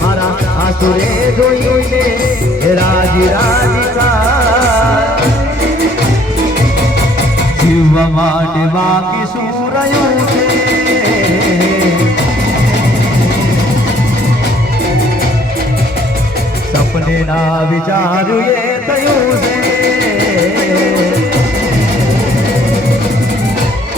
મારા આહુએ જોઈને રાજી રાજી જીવવા માટે બાકી શું રહ્યું છે. સપને ના વિચાર્યું એ થયું છે.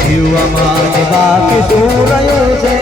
જીવવા માટે બાકી શું રહ્યું છે.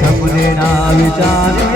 સપને ના વિચાર્યું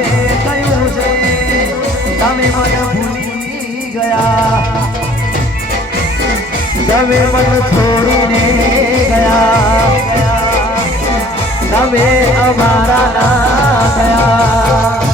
તમે મન છોડીને ગયા. તમે અમારા ના થયા.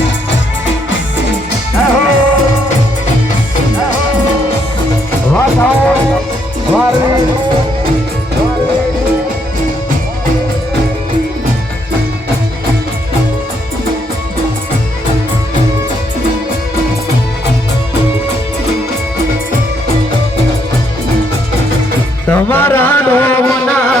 તમારા ડોમના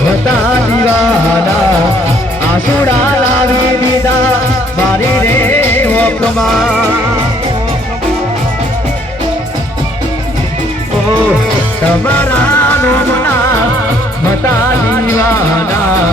હતા દીવાના આસુડા લાવી દીધા. મારી રે ઓખમાં ઓ તમારા ડોમના હતા દીવાના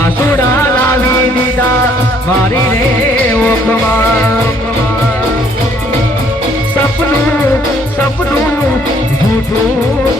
આસુડા લાવી દીધા. મારી રે ઓખમાં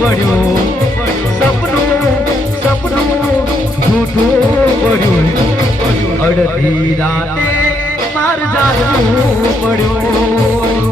પડ્યું, સપનું સપનું જૂઠું પડ્યું. અડધી રાતે માર જાગવું પડ્યું.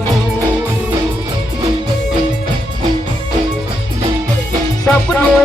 સપનું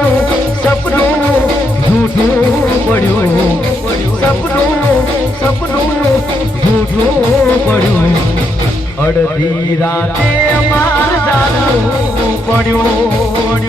સપનું જૂઠું પડ્યું. સપનું પડ્યું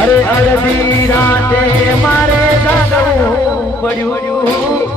અરે અડધી રાતે મારે જાગવું પડ્યું.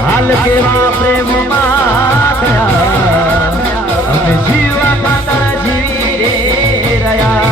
હાલ કેવા પ્રેમમાં થયા અમે જીવા ખાતર જીવી રે રહ્યા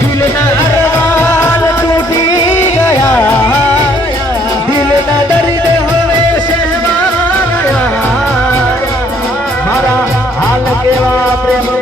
દિલના અરમાન તૂટી ગયા દિલના દર્દ હવે સહેવા ગયા મારા હાલ કેવા પ્રેમમાં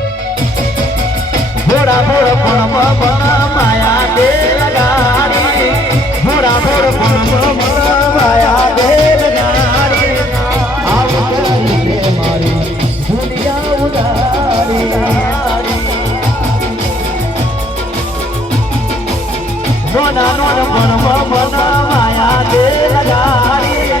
નોના નોન પણ મના માયા દે લગાડી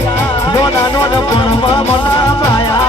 નોના નોન પણ મના માયા